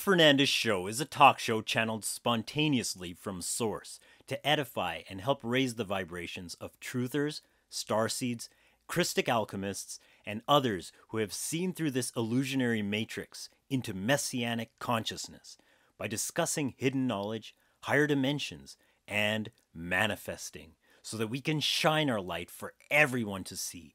Fernandes Show is a talk show channeled spontaneously from source to edify and help raise the vibrations of truthers, starseeds, Christic alchemists, and others who have seen through this illusionary matrix into messianic consciousness by discussing hidden knowledge, higher dimensions, and manifesting so that we can shine our light for everyone to see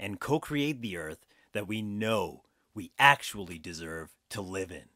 and co create the earth that we know we actually deserve to live in.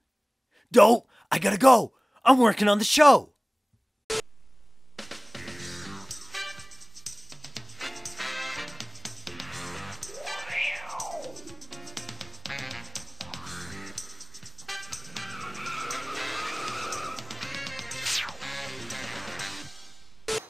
Dope, I gotta go. I'm working on the show.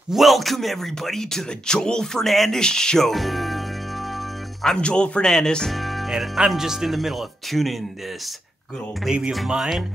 Welcome, everybody, to the Joel Fernandes Show. I'm Joel Fernandes, and I'm just in the middle of tuning this good old baby of mine.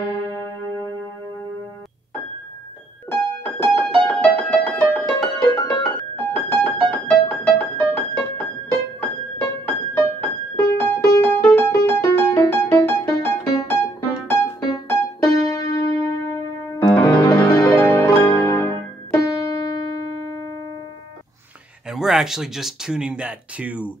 And we're actually just tuning that to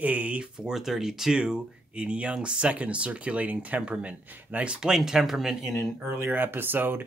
A432 in Young's second circulating temperament. And I explained temperament in an earlier episode.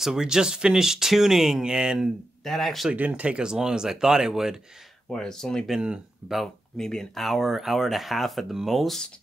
So we just finished tuning, and that actually didn't take as long as I thought it would. What, it's only been about maybe an hour, hour and a half at the most.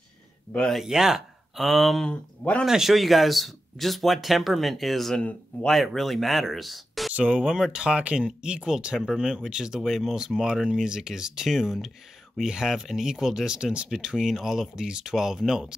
But yeah, um, why don't I show you guys just what temperament is and why it really matters. So when we're talking equal temperament, which is the way most modern music is tuned, we have an equal distance between all of these 12 notes.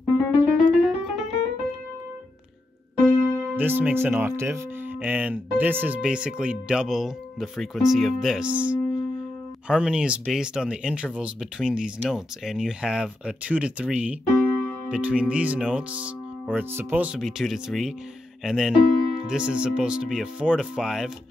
This makes an octave, and this is basically double the frequency of this. Harmony is based on the intervals between these notes, and you have a 2 to 3 between these notes, or it's supposed to be 2 to 3, and then this is supposed to be a 4 to 5,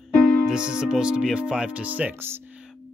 this is supposed to be a 5 to 6.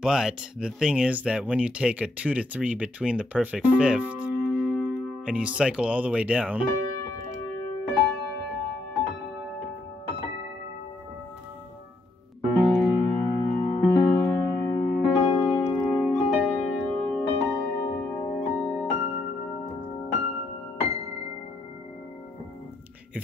But the thing is that when you take a 2 to 3 between the perfect fifth, and you cycle all the way down,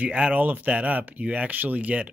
if you add all of that up, you actually get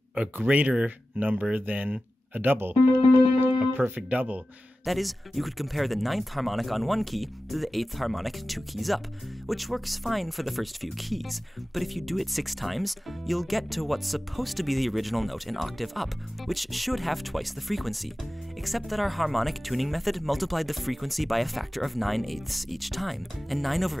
a greater number than a double, a perfect double. That is, you could compare the ninth harmonic on one key to the eighth harmonic two keys up, which works fine for the first few keys. But if you do it six times, you'll get to what's supposed to be the original note an octave up, which should have twice the frequency except that our harmonic tuning method multiplied the frequency by a factor of 9 eighths each time, and 9 over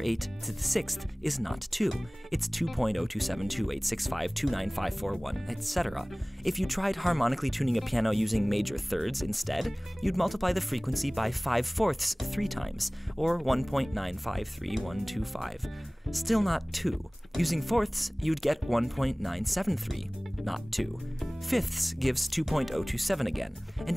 8 to the sixth is not 2. It's 2.0272865295541, etc. If you tried harmonically tuning a piano using major thirds instead, you'd multiply the frequency by 5 fourths three times, or 1.953125. Still not 2. Using fourths, you'd get 1.973, not 2. Fifths gives 2.027 again, and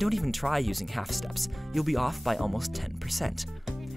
don't even try using half steps, you'll be off by almost 10%.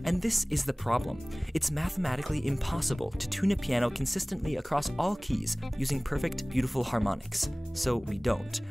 And this is the problem. It's mathematically impossible to tune a piano consistently across all keys using perfect, beautiful harmonics. So we don't.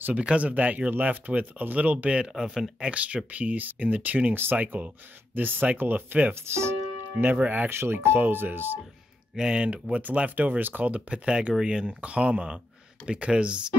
So, because of that, you're left with a little bit of an extra piece in the tuning cycle. This cycle of fifths never actually closes. And what's left over is called the Pythagorean comma because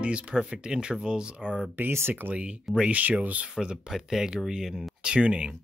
these perfect intervals are basically ratios for the Pythagorean tuning.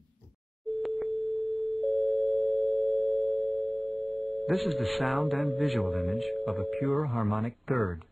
This is the sound and visual image of a pure harmonic third,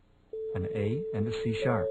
an A and a C sharp.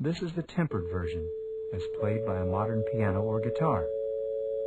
This is the tempered version, as played by a modern piano or guitar,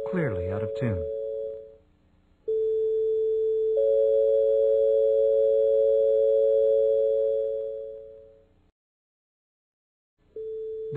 clearly out of tune.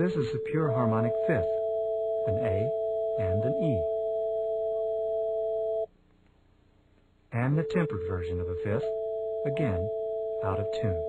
This is the pure harmonic fifth, an A and an E. And the tempered version of a fifth, again, out of tune.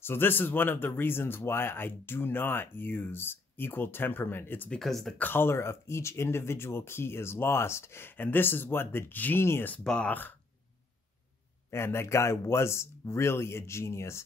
So this is one of the reasons why I do not use equal temperament. It's because the color of each individual key is lost. And this is what the genius Bach and that guy was really a genius.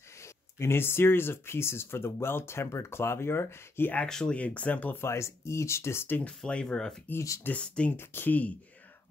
In his series of pieces for the well tempered clavier, he actually exemplifies each distinct flavor of each distinct key.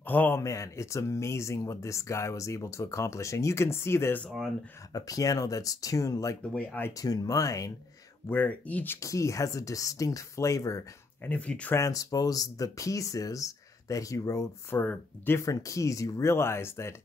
Oh man, it's amazing what this guy was able to accomplish. And you can see this on a piano that's tuned like the way I tune mine, where each key has a distinct flavor. And if you transpose the pieces that he wrote for different keys, you realize that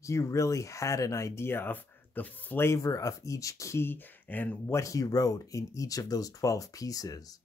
he really had an idea of the flavor of each key and what he wrote in each of those 12 pieces.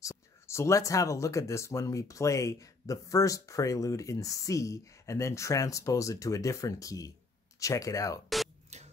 So, so let's have a look at this when we play the first prelude in C and then transpose it to a different key. Check it out.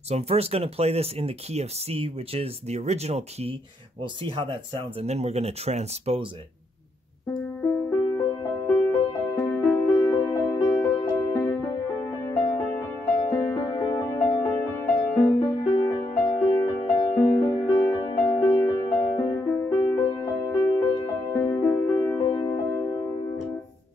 So I'm first going to play this in the key of C, which is the original key. We'll see how that sounds, and then we're going to transpose it.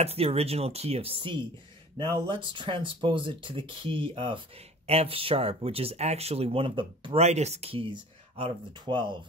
That's the original key of C. Now let's transpose it to the key of F sharp, which is actually one of the brightest keys out of the 12.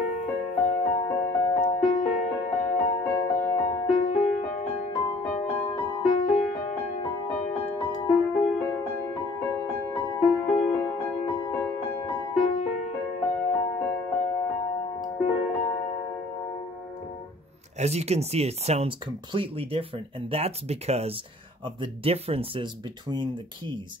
As you can see, it sounds completely different, and that's because of the differences between the keys.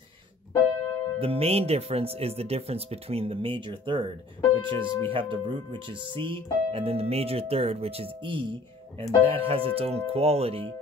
The main difference is the difference between the major third, which is we have the root, which is C, and then the major third, which is E, and that has its own quality.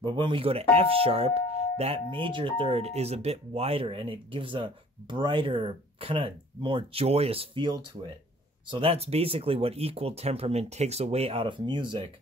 But when we go to F sharp, that major third is a bit wider and it gives a brighter, kind of more joyous feel to it. So that's basically what equal temperament takes away out of music.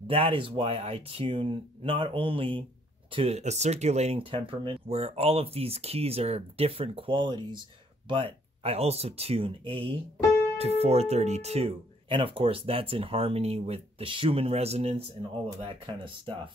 That is why I tune not only to a circulating temperament where all of these keys are different qualities, but I also tune A to 432. And of course, that's in harmony with the Schumann resonance and all of that kind of stuff.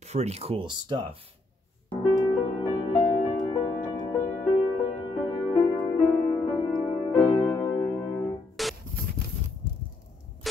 Pretty cool stuff.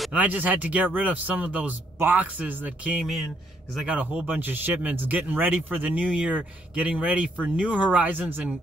And I just had to get rid of some of those boxes that came in because I got a whole bunch of shipments getting ready for the new year, getting ready for new horizons, and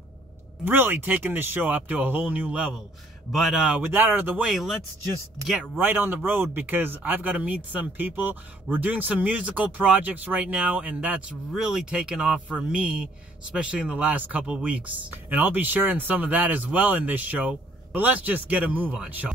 really taking this show up to a whole new level. But uh, with that out of the way, let's just get right on the road because I've got to meet some people. We're doing some musical projects right now, and that's really taken off for me, especially in the last couple weeks. And I'll be sharing some of that as well in this show. But let's just get a move on, show.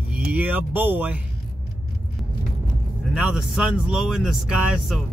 Yeah, boy. And now the sun's low in the sky, so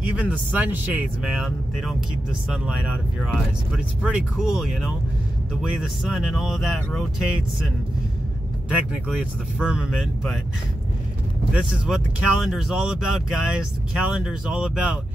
even the sunshades, man, they don't keep the sunlight out of your eyes. But it's pretty cool, you know, the way the sun and all of that rotates. And technically, it's the firmament, but this is what the calendar is all about, guys. The calendar is all about.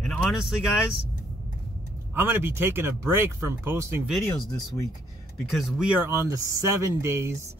And honestly, guys, I'm going to be taking a break from posting videos this week because we are on the seven days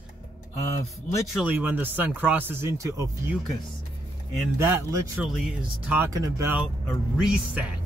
of literally when the sun crosses into Ophiuchus. And that literally is talking about a reset.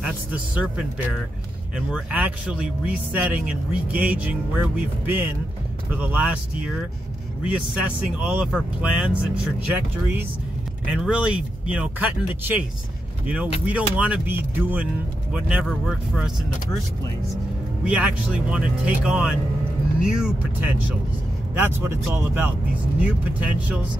That's the serpent bear. And we're actually resetting and regaging where we've been for the last year, reassessing all of our plans and trajectories, and really, you know, cutting the chase. You know, we don't want to be doing what never worked for us in the first place. We actually want to take on new potentials. That's what it's all about. These new potentials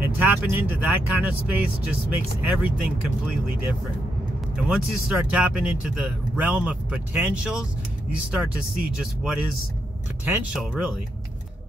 and tapping into that kind of space just makes everything completely different. And once you start tapping into the realm of potentials, you start to see just what is potential, really.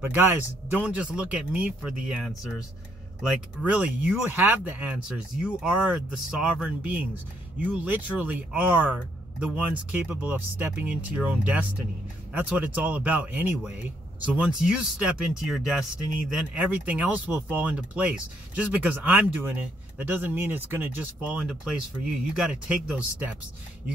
But guys, don't just look at me for the answers. Like, really, you have the answers. You are the sovereign beings. You literally are the ones capable of stepping into your own destiny. That's what it's all about, anyway. So once you step into your destiny, then everything else will fall into place. Just because I'm doing it, that doesn't mean it's going to just fall into place for you. You got to take those steps. You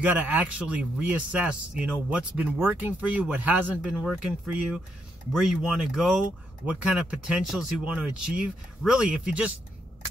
got to actually reassess, you know, what's been working for you, what hasn't been working for you, where you want to go, what kind of potentials you want to achieve. Really, if you just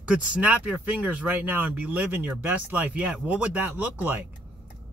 could snap your fingers right now and be living your best life yet, what would that look like?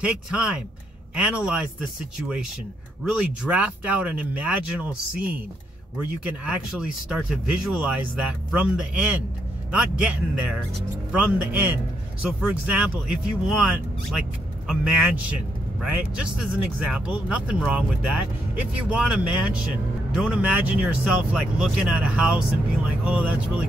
Take time, analyze the situation, really draft out an imaginal scene where you can actually start to visualize that from the end. Not getting there, from the end. So, for example, if you want like a mansion, right? Just as an example, nothing wrong with that. If you want a mansion, don't imagine yourself like looking at a house and being like, oh, that's really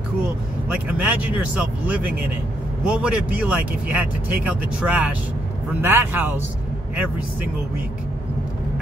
cool. Like, imagine yourself living in it. What would it be like if you had to take out the trash from that house every single week?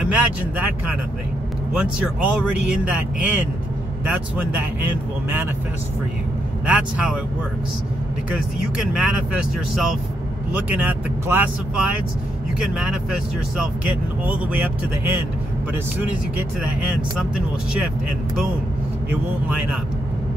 Imagine that kind of thing. Once you're already in that end, that's when that end will manifest for you. That's how it works. Because you can manifest yourself looking at the classifieds, you can manifest yourself getting all the way up to the end. But as soon as you get to that end, something will shift and boom, it won't line up.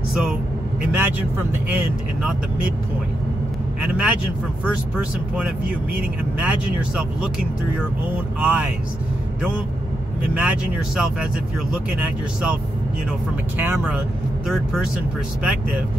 So imagine from the end and not the midpoint. And imagine from first person point of view, meaning imagine yourself looking through your own eyes don't imagine yourself as if you're looking at yourself, you know, from a camera, third person perspective.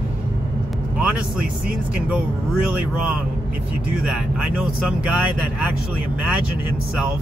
Honestly, scenes can go really wrong if you do that. I know some guy that actually imagined himself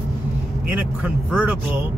in a convertible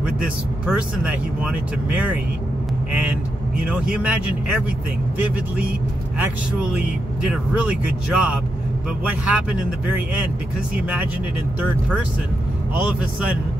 with this person that he wanted to marry and you know he imagined everything vividly actually did a really good job but what happened in the very end because he imagined it in third person all of a sudden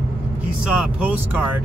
he saw a postcard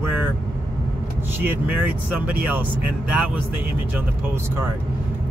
where she had married somebody else, and that was the image on the postcard.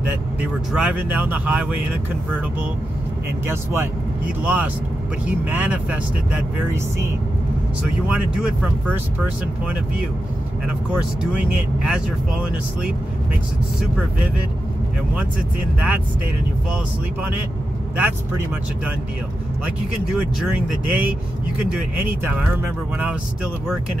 that they were driving down the highway in a convertible, and guess what? He lost, but he manifested that very scene. So you want to do it from first person point of view. And of course, doing it as you're falling asleep makes it super vivid. And once it's in that state and you fall asleep on it, that's pretty much a done deal. Like you can do it during the day, you can do it anytime. I remember when I was still working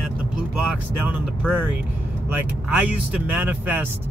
at the Blue Box down on the prairie, like I used to manifest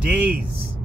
days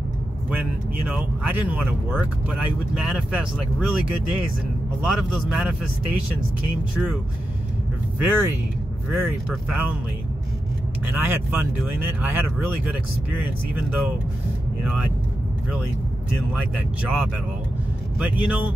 when, you know, I didn't want to work, but I would manifest like really good days and a lot of those manifestations came true very very profoundly and I had fun doing it. I had a really good experience even though, you know, I really didn't like that job at all. But you know,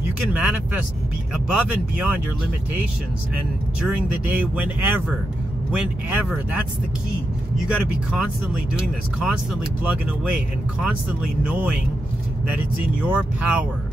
you can manifest above and beyond your limitations and during the day whenever whenever. That's the key. You got to be constantly doing this constantly plugging away and constantly knowing that it's in your power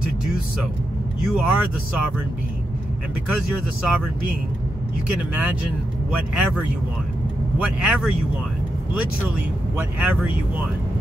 to do so. You are the sovereign being. And because you're the sovereign being you can imagine whatever you want. Whatever you want. Literally whatever you want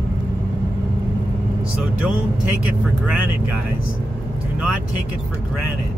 so don't take it for granted guys do not take it for granted.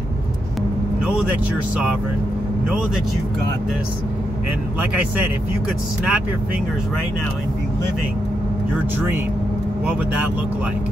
Know that you're sovereign. Know that you've got this. And like I said, if you could snap your fingers right now and be living your dream, what would that look like?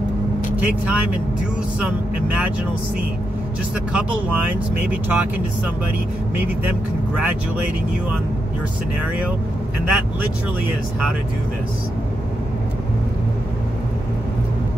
Take time and do some imaginal scene. Just a couple lines, maybe talking to somebody, maybe them congratulating you on your scenario. And that literally is how to do this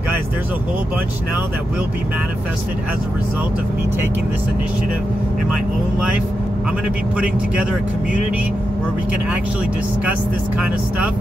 guys, there's a whole bunch now that will be manifested as a result of me taking this initiative in my own life. I'm going to be putting together a community where we can actually discuss this kind of stuff.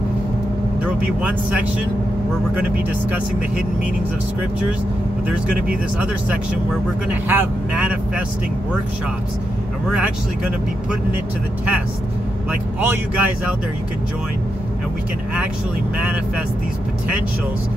There will be one section where we're going to be discussing the hidden meanings of scriptures, but there's going to be this other section where we're going to have manifesting workshops, and we're actually going to be putting it to the test. Like all you guys out there, you can join, and we can actually manifest these potentials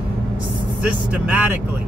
systematically,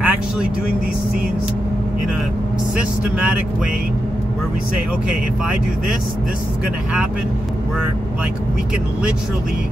actually doing these scenes in a systematic way where we say, okay, if I do this, this is going to happen. Where, like, we can literally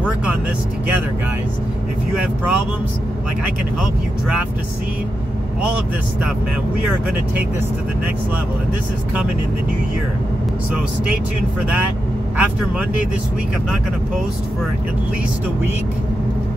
work on this together, guys. If you have problems, like, I can help you draft a scene. All of this stuff, man, we are going to take this to the next level, and this is coming in the new year. So stay tuned for that. After Monday this week, I'm not going to post for at least a week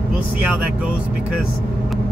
we'll see how that goes because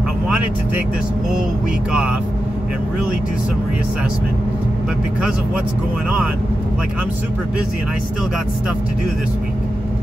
I wanted to take this whole week off and really do some reassessment. But because of what's going on, like I'm super busy and I still got stuff to do this week.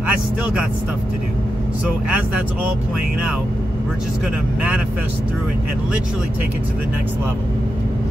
I still got stuff to do. So as that's all playing out, we're just gonna manifest through it and literally take it to the next level.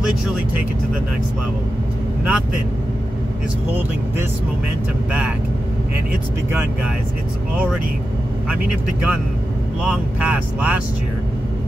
Literally take it to the next level. Nothing is holding this momentum back. And it's begun, guys. It's already, I mean, if it begun long past last year,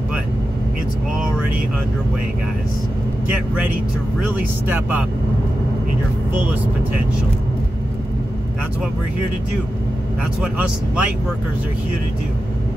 but it's already underway, guys. Get ready to really step up in your fullest potential. That's what we're here to do. That's what us light workers are here to do.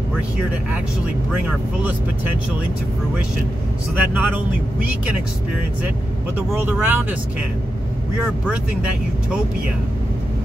We're here to actually bring our fullest potential into fruition so that not only we can experience it, but the world around us can. We are birthing that utopia,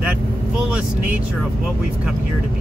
that fullest nature of what we've come here to be.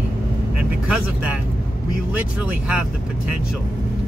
And because of that, we literally have the potential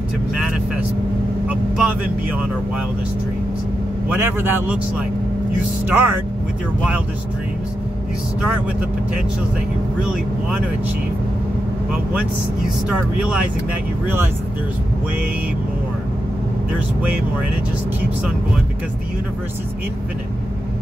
to manifest above and beyond our wildest dreams. Whatever that looks like. You start with your wildest dreams. You start with the potentials that you really want to achieve. But once you start realizing that, you realize that there's way more. There's way more. And it just keeps on going because the universe is infinite.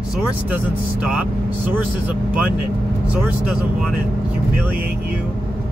Source doesn't stop. Source is abundant. Source doesn't want to humiliate you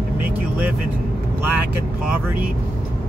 and make you live in lack and poverty.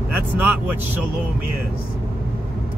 That's not what shalom is.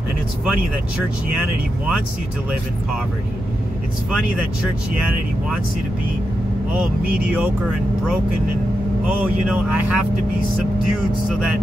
And it's funny that churchianity wants you to live in poverty. It's funny that churchianity wants you to be all mediocre and broken and, oh, you know, I have to be subdued so that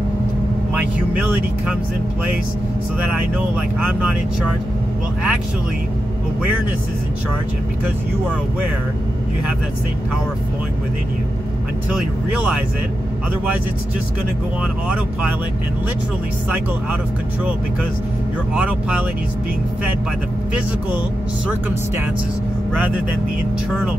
my humility comes in place so that I know, like, I'm not in charge. Well, actually, awareness is in charge, and because you are aware, you have that same power flowing within you. Until you realize it, Otherwise, it's just going to go on autopilot and literally cycle out of control because your autopilot is being fed by the physical circumstances rather than the internal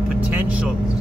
potentials.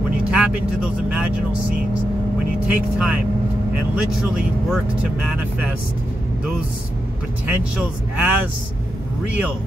When you tap into those imaginal scenes, when you take time and literally work to manifest those potentials as real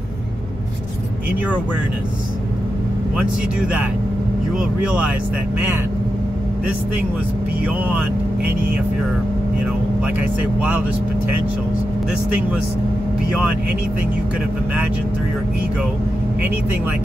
in your awareness. Once you do that, you will realize that, man, this thing was beyond any of your, you know, like I say, wildest potentials. This thing was beyond anything you could have imagined through your ego. Anything like,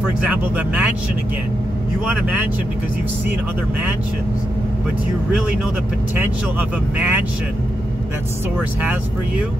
for example, the mansion again. You want a mansion because you've seen other mansions, but do you really know the potential of a mansion that Source has for you?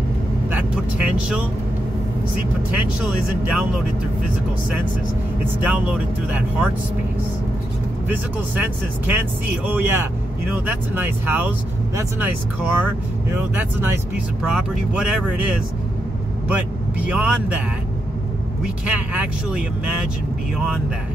That potential? See, potential isn't downloaded through physical senses. It's downloaded through that heart space. Physical senses can see, oh yeah, you know, that's a nice house, that's a nice car, you know, that's a nice piece of property, whatever it is. But beyond that, we can't actually imagine beyond that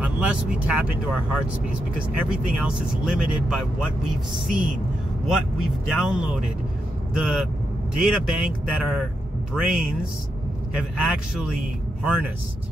unless we tap into our heart space because everything else is limited by what we've seen, what we've downloaded, the data bank that our brains have actually harnessed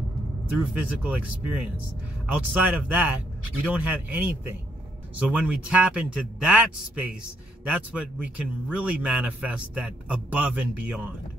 through physical experience. Outside of that, we don't have anything. So when we tap into that space, that's what we can really manifest that above and beyond.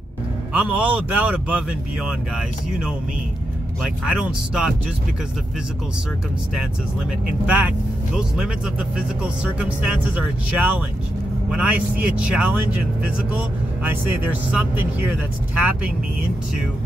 I'm all about above and beyond, guys. You know me. Like, I don't stop just because the physical circumstances limit. In fact, those limits of the physical circumstances are a challenge. When I see a challenge in physical, I say there's something here that's tapping me into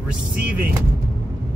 receiving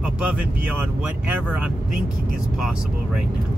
above and beyond whatever I'm thinking is possible right now.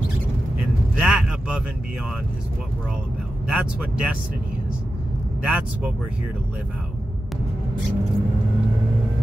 And that above and beyond is what we're all about. That's what destiny is. That's what we're here to live out.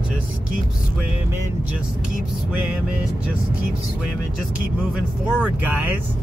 Just keep swimming, just keep swimming, just keep swimming, just keep moving forward, guys.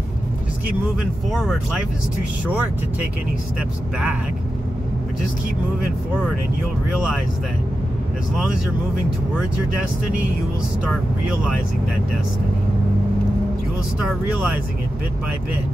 Just keep moving forward. Life is too short to take any steps back. But just keep moving forward, and you'll realize that as long as you're moving towards your destiny, you will start realizing that destiny. You will start realizing it bit by bit.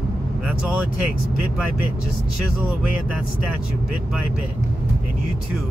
That's all it takes, bit by bit. Just chisel away at that statue bit by bit, and you too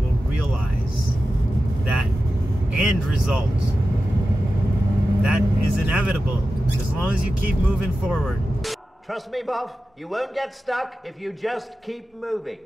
will realize that end result. That is inevitable as long as you keep moving forward. Trust me, Buff, you won't get stuck if you just keep moving.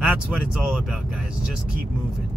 That's what it's all about, guys. Just keep moving.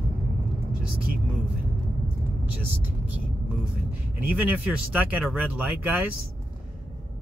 Just keep moving. Just keep moving. And even if you're stuck at a red light, guys,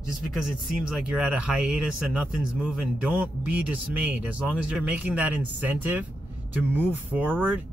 just because it seems like you're at a hiatus and nothing's moving, don't be dismayed. As long as you're making that incentive to move forward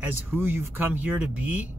as who you've come here to be,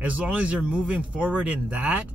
as long as you're moving forward in that,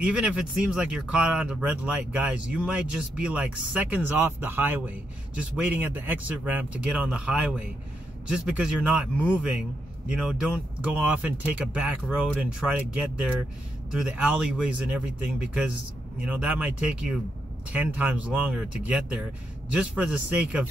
even if it seems like you're caught on the red light, guys, you might just be like seconds off the highway, just waiting at the exit ramp to get on the highway. Just because you're not moving, you know, don't go off and take a back road and try to get there through the alleyways and everything because, you know, that might take you 10 times longer to get there just for the sake of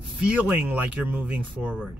feeling like you're moving forward.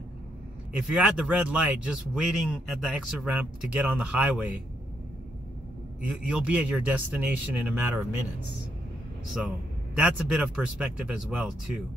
If you're at the red light, just waiting at the exit ramp to get on the highway, you, you'll be at your destination in a matter of minutes. So that's a bit of perspective as well, too.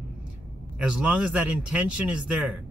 As long as that intention is there,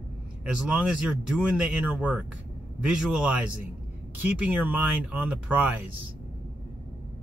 as long as you're doing the inner work, visualizing, keeping your mind on the prize,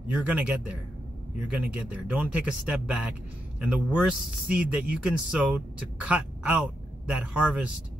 you're going to get there. You're going to get there. Don't take a step back. And the worst seed that you can sow to cut out that harvest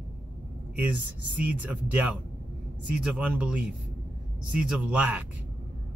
is seeds of doubt, seeds of unbelief, seeds of lack,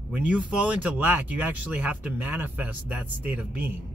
when you fall into lack, you actually have to manifest that state of being.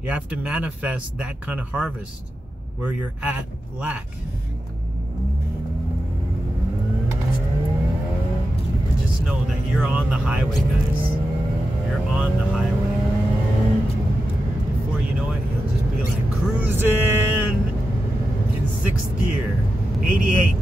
You have to manifest that kind of harvest where you're at lack. Just know that you're on the highway, guys. You're on the highway. Before you know it, you'll just be like cruising in sixth gear. 88.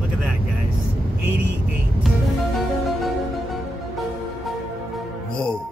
Look at that, guys. 88. Whoa.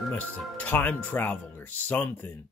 We must have time traveled or something.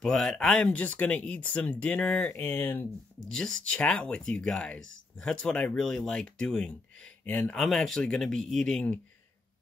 But I am just going to eat some dinner and just chat with you guys. That's what I really like doing. And I'm actually going to be eating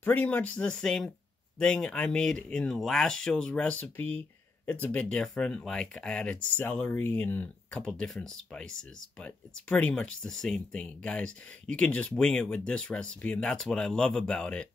pretty much the same thing I made in last show's recipe it's a bit different. Like I added celery and a couple different spices, but it's pretty much the same thing. Guys, you can just wing it with this recipe, and that's what I love about it.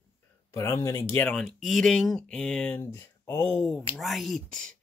But I'm gonna get on eating and oh right.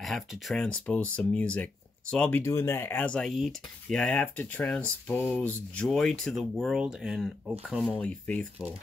I have to transpose some music. So I'll be doing that as I eat. Yeah, I have to transpose joy to the world and O come all ye faithful.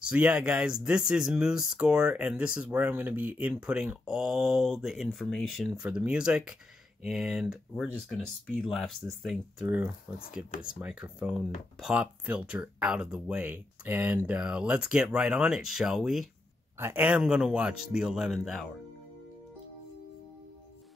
So yeah, guys, this is MuseScore, and this is where I'm going to be inputting all the information for the music. And we're just going to speed lapse this thing through. Let's get this microphone pop filter out of the way. And uh, let's get right on it, shall we? I am going to watch The 11th Hour.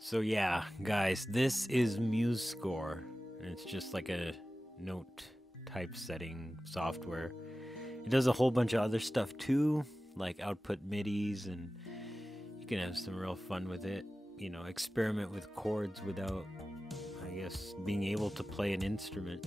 So yeah, guys, this is MuseScore. And it's just like a note typesetting software it does a whole bunch of other stuff too, like output MIDIs, and you can have some real fun with it. You know, experiment with chords without, I guess, being able to play an instrument.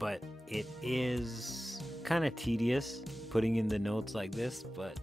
But it is kind of tedious putting in the notes like this, but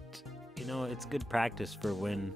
you know, it's good practice for when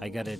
I gotta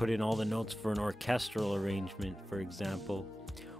put in all the notes for an orchestral arrangement, for example,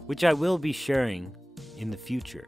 which I will be sharing in the future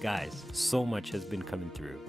guys, so much has been coming through.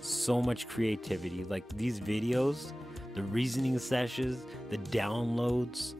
So much creativity. Like these videos, the reasoning sessions, the downloads,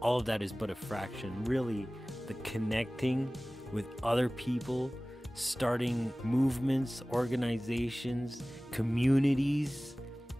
all of that is but a fraction. Really, the connecting with other people, starting movements, organizations, communities.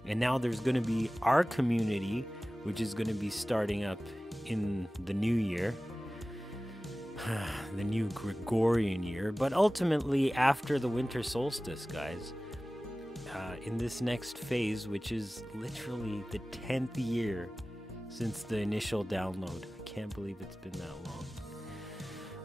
And now there's going to be our community, which is going to be starting up in the new year. the new Gregorian year, but ultimately after the winter solstice, guys. Uh, in this next phase, which is literally the 10th year since the initial download. I can't believe it's been that long.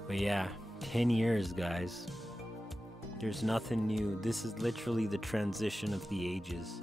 But yeah, 10 years, guys. There's nothing new. This is literally the transition of the ages.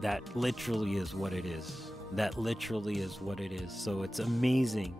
That literally is what it is. That literally is what it is. So it's amazing.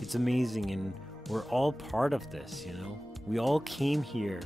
It's amazing. And we're all part of this, you know? We all came here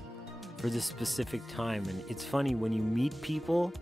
for this specific time. And it's funny when you meet people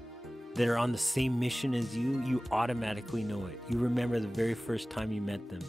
that are on the same mission as you, you automatically know it. You remember the very first time you met them,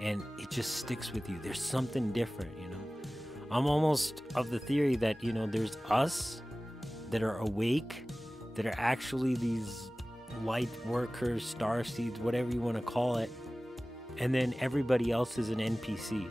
and it just sticks with you. There's something different, you know? I'm almost of the theory that, you know, there's us that are awake, that are actually these light workers, star seeds, whatever you want to call it, and then everybody else is an NPC.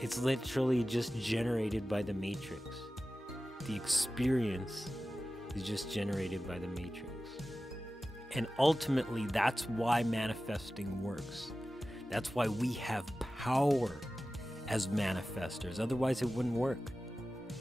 It's literally just generated by the matrix. The experience is just generated by the matrix. And ultimately, that's why manifesting works. That's why we have power as manifestors. Otherwise, it wouldn't work.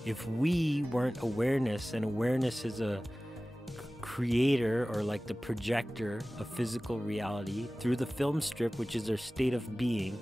If we weren't awareness, and awareness is a creator or like the projector of physical reality through the film strip, which is our state of being,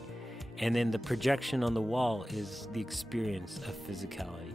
and then the projection on the wall is the experience of physicality.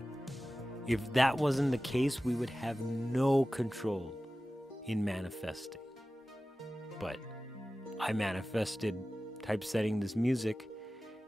If that wasn't the case, we would have no control in manifesting. But I manifested typesetting this music,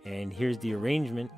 and here's the arrangement.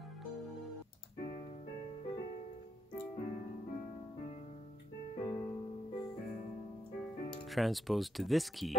Transposed to this key.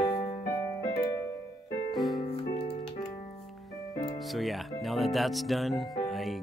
So yeah, now that that's done, I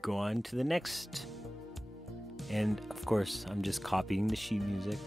go on to the next. And of course, I'm just copying the sheet music.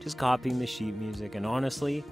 Just copying the sheet music. And honestly,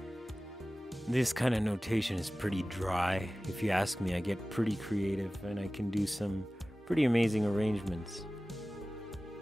this kind of notation is pretty dry. If you ask me, I get pretty creative and I can do some pretty amazing arrangements.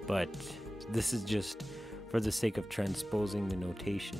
But this is just for the sake of transposing the notation.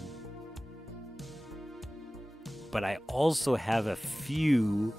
But I also have a few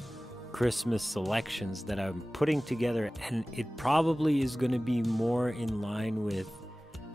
Christmas selections that I'm putting together, and it probably is going to be more in line with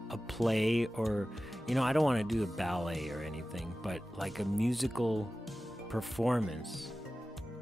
a play or, you know, I don't want to do a ballet or anything, but like a musical performance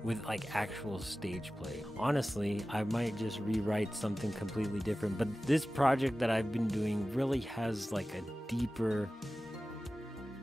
with like actual stage play. Honestly, I might just rewrite something completely different, but this project that I've been doing really has like a deeper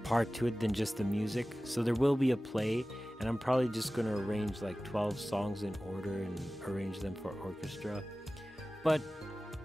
part to it than just the music. So there will be a play and I'm probably just going to arrange like 12 songs in order and arrange them for orchestra. But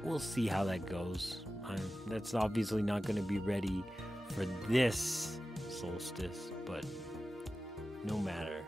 we'll see how that goes. I'm, that's obviously not going to be ready for this solstice, but no matter.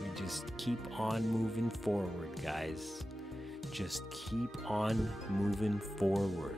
We just keep on moving forward, guys. Just keep on moving forward.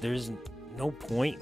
There's no point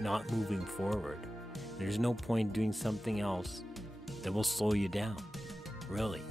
not moving forward. There's no point doing something else that will slow you down. Really,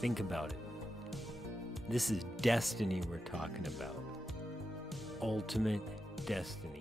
think about it. This is destiny we're talking about. Ultimate destiny.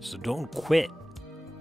So don't quit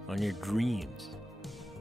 on your dreams.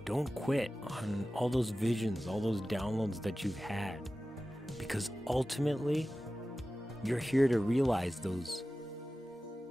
Don't quit on all those visions, all those downloads that you've had. Because ultimately, you're here to realize those.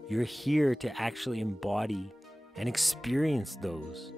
You're here to actually embody and experience those.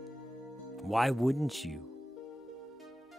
Why wouldn't you?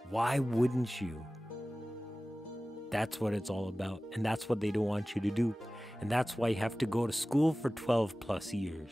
Why wouldn't you? That's what it's all about. And that's what they don't want you to do. And that's why you have to go to school for 12 plus years.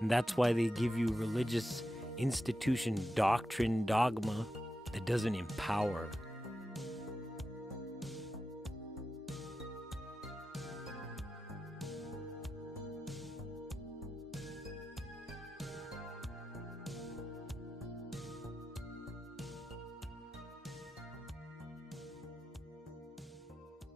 And that's why they give you religious institution doctrine, dogma that doesn't empower.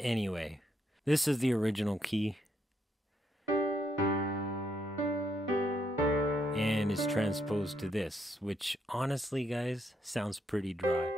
Anyway, this is the original key. And it's transposed to this, which honestly, guys, sounds pretty dry.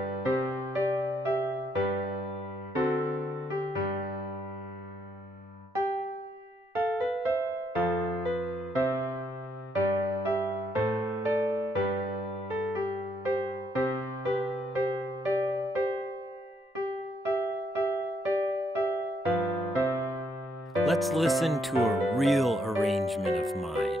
Let's listen to a real arrangement of mine.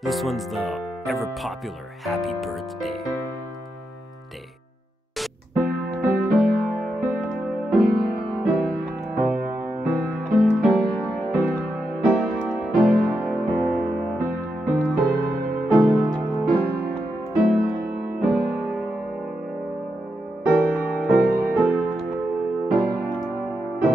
This one's the ever popular Happy Birthday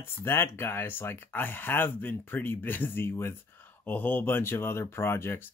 that's that guys. Like I have been pretty busy with a whole bunch of other projects.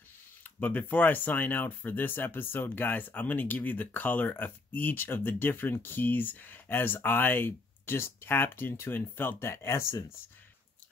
But before I sign out for this episode, guys, I'm going to give you the color of each of the different keys as I just tapped into and felt that essence.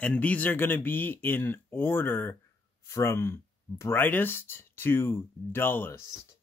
And these are going to be in order from brightest to dullest.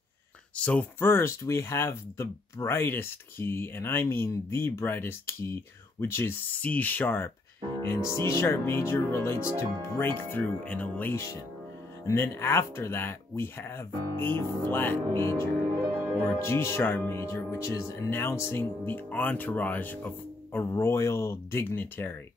So first we have the brightest key, and I mean the brightest key, which is C sharp. And C sharp major relates to breakthrough and elation. And then after that, we have A flat major or G sharp major, which is announcing the entourage of a royal dignitary.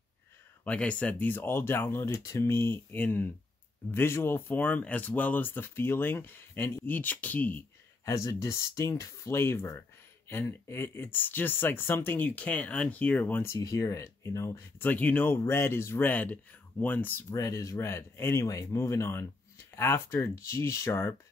Like I said, these all downloaded to me in visual form as well as the feeling, and each key has a distinct flavor and it, it's just like something you can't unhear once you hear it you know? It's like you know red is red once red is red. Anyway moving on. After g sharp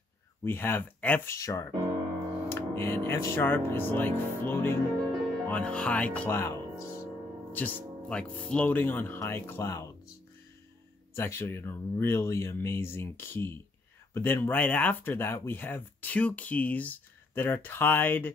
we have f sharp. And f sharp is like floating on high clouds. Just like floating on high clouds. It's actually a really amazing key. But then right after that we have two keys that are tied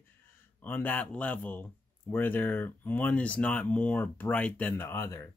on that level where there one is not more bright than the other.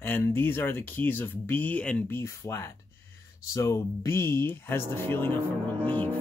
And these are the keys of B and B flat. So B has the feeling of a relief,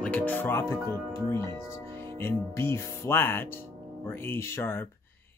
like a tropical breeze. And B flat, or A sharp,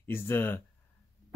is the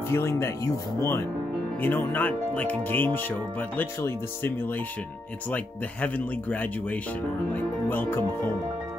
feeling that you've won. You know, not like a game show, but literally the simulation. It's like the heavenly graduation or like welcome home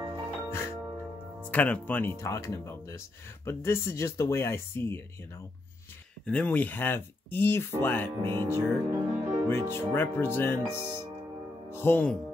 kind of funny talking about this, but this is just the way I see it, you know. And then we have E flat major, which represents home,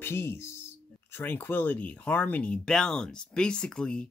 peace, tranquility, harmony, balance, basically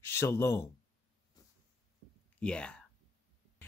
shalom. Yeah.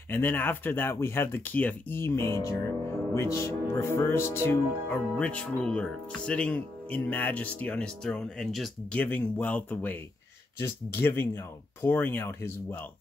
And then after that, we have the key of E major, which refers to a rich ruler sitting in majesty on his throne and just giving wealth away, just giving out, pouring out his wealth.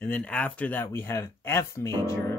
And then after that, we have F major,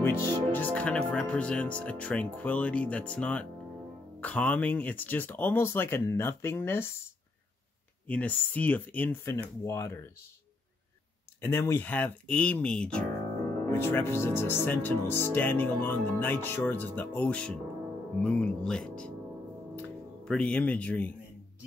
which just kind of represents a tranquility that's not calming. It's just almost like a nothingness in a sea of infinite waters. And then we have A major, which represents a sentinel standing along the night shores of the ocean, moonlit. Pretty imagery.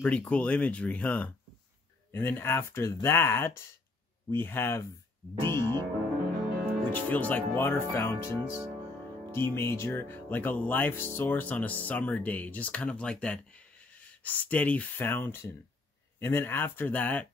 Pretty cool imagery, huh? And then after that, we have D, which feels like water fountains. D major, like a life source on a summer day, just kind of like that steady fountain. And then after that,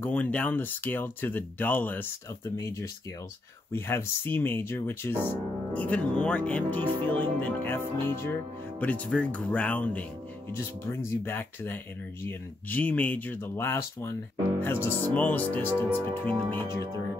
going down the scale to the dullest of the major scales, we have C major, which is even more empty feeling than F major, but it's very grounding. It just brings you back to that energy. And G major, the last one, has the smallest distance between the major third.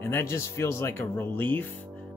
And that just feels like a relief,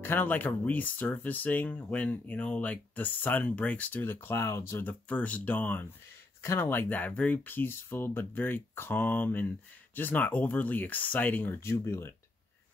kind of like a resurfacing when, you know, like the sun breaks through the clouds or the first dawn. It's kind of like that. Very peaceful, but very calm and just not overly exciting or jubilant.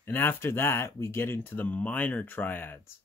And after that, we get into the minor triads.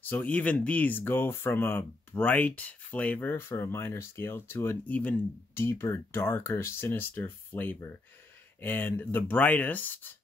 So even these go from a bright flavor for a minor scale to an even deeper, darker, sinister flavor. And the brightest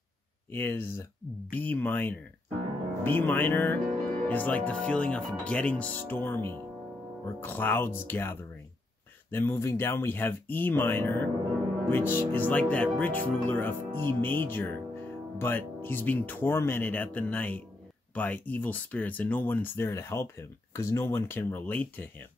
is B minor. B minor is like the feeling of getting stormy or clouds gathering. Then moving down, we have E minor, which is like that rich ruler of E major, but he's being tormented at the night by evil spirits and no one's there to help him because no one can relate to him.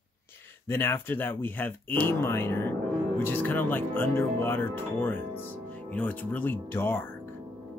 Then after that, we have A minor, which is kind of like underwater torrents. You know, it's really dark.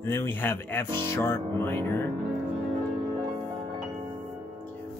And then we have F sharp minor,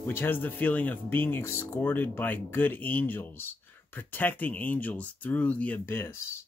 which has the feeling of being escorted by good angels, protecting angels through the abyss.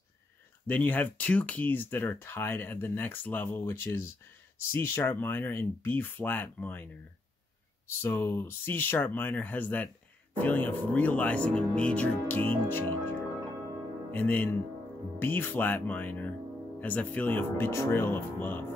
Then you have two keys that are tied at the next level, which is C sharp minor and B flat minor. So C sharp minor has that feeling of realizing a major game changer. And then B flat minor has that feeling of betrayal of love.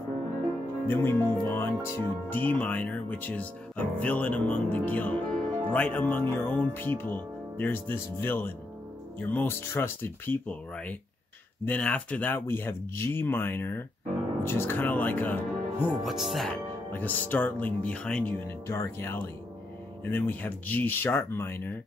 Then we move on to D minor, which is a villain among the guild. Right among your own people, there's this villain, your most trusted people, right? Then after that, we have G minor, which is kind of like a, oh, what's that? Like a startling behind you in a dark alley. And then we have G sharp minor,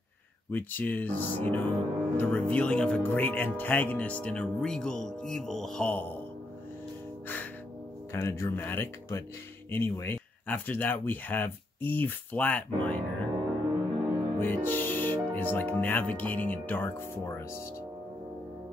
which is, you know, the revealing of a great antagonist in a regal evil hall. kind of dramatic, but anyway. After that, we have E flat minor, which is like navigating a dark forest.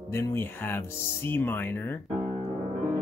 Then we have C minor,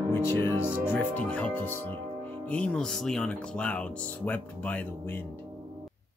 which is drifting helplessly, aimlessly on a cloud swept by the wind.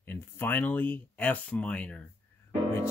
And finally, F minor, which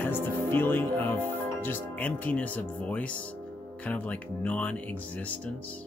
has the feeling of just emptiness of voice, kind of like non existence.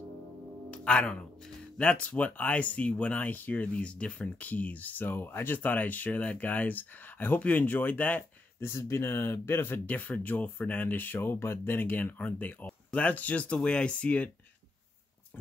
I don't know. That's what I see when I hear these different keys. So I just thought I'd share that, guys. I hope you enjoyed that. This has been a bit of a different Joel Fernandes show, but then again, aren't they all? That's just the way I see it.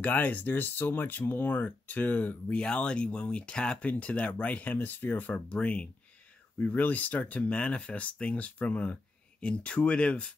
Guys, there's so much more to reality when we tap into that right hemisphere of our brain. We really start to manifest things from a intuitive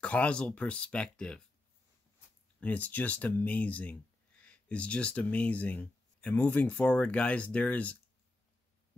causal perspective. And it's just amazing. It's just amazing. And moving forward, guys, there is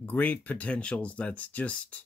great potentials that's just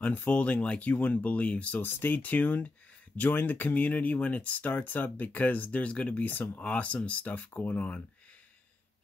unfolding like you wouldn't believe. So stay tuned. Join the community when it starts up because there's going to be some awesome stuff going on.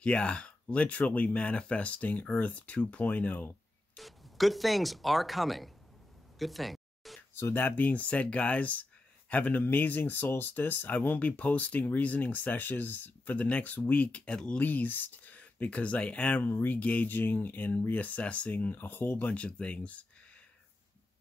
Yeah, literally manifesting Earth 2.0. Good things are coming. Good thing. So, that being said, guys, have an amazing solstice. I won't be posting reasoning sessions for the next week at least because I am regaging and reassessing a whole bunch of things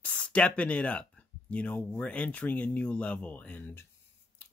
stepping it up. You know, we're entering a new level and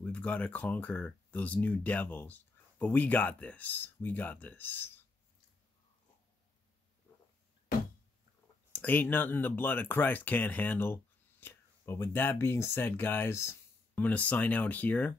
We've got to conquer those new devils. But we got this. We got this. Ain't nothing the blood of Christ can't handle. But with that being said, guys, I'm going to sign out here.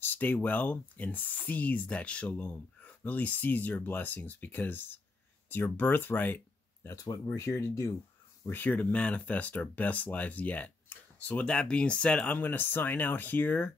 Stay well and seize that shalom. Really seize your blessings because it's your birthright. That's what we're here to do. We're here to manifest our best lives yet. So, with that being said, I'm going to sign out here.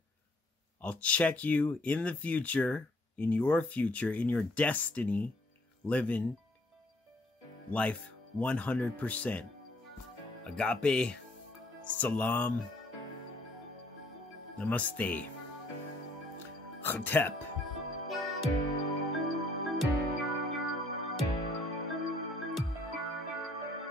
I'll check you in the future, in your future, in your destiny, living life 100%. Agape, salam, namaste, Khatep.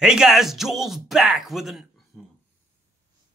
Hey guys, Joel's back with an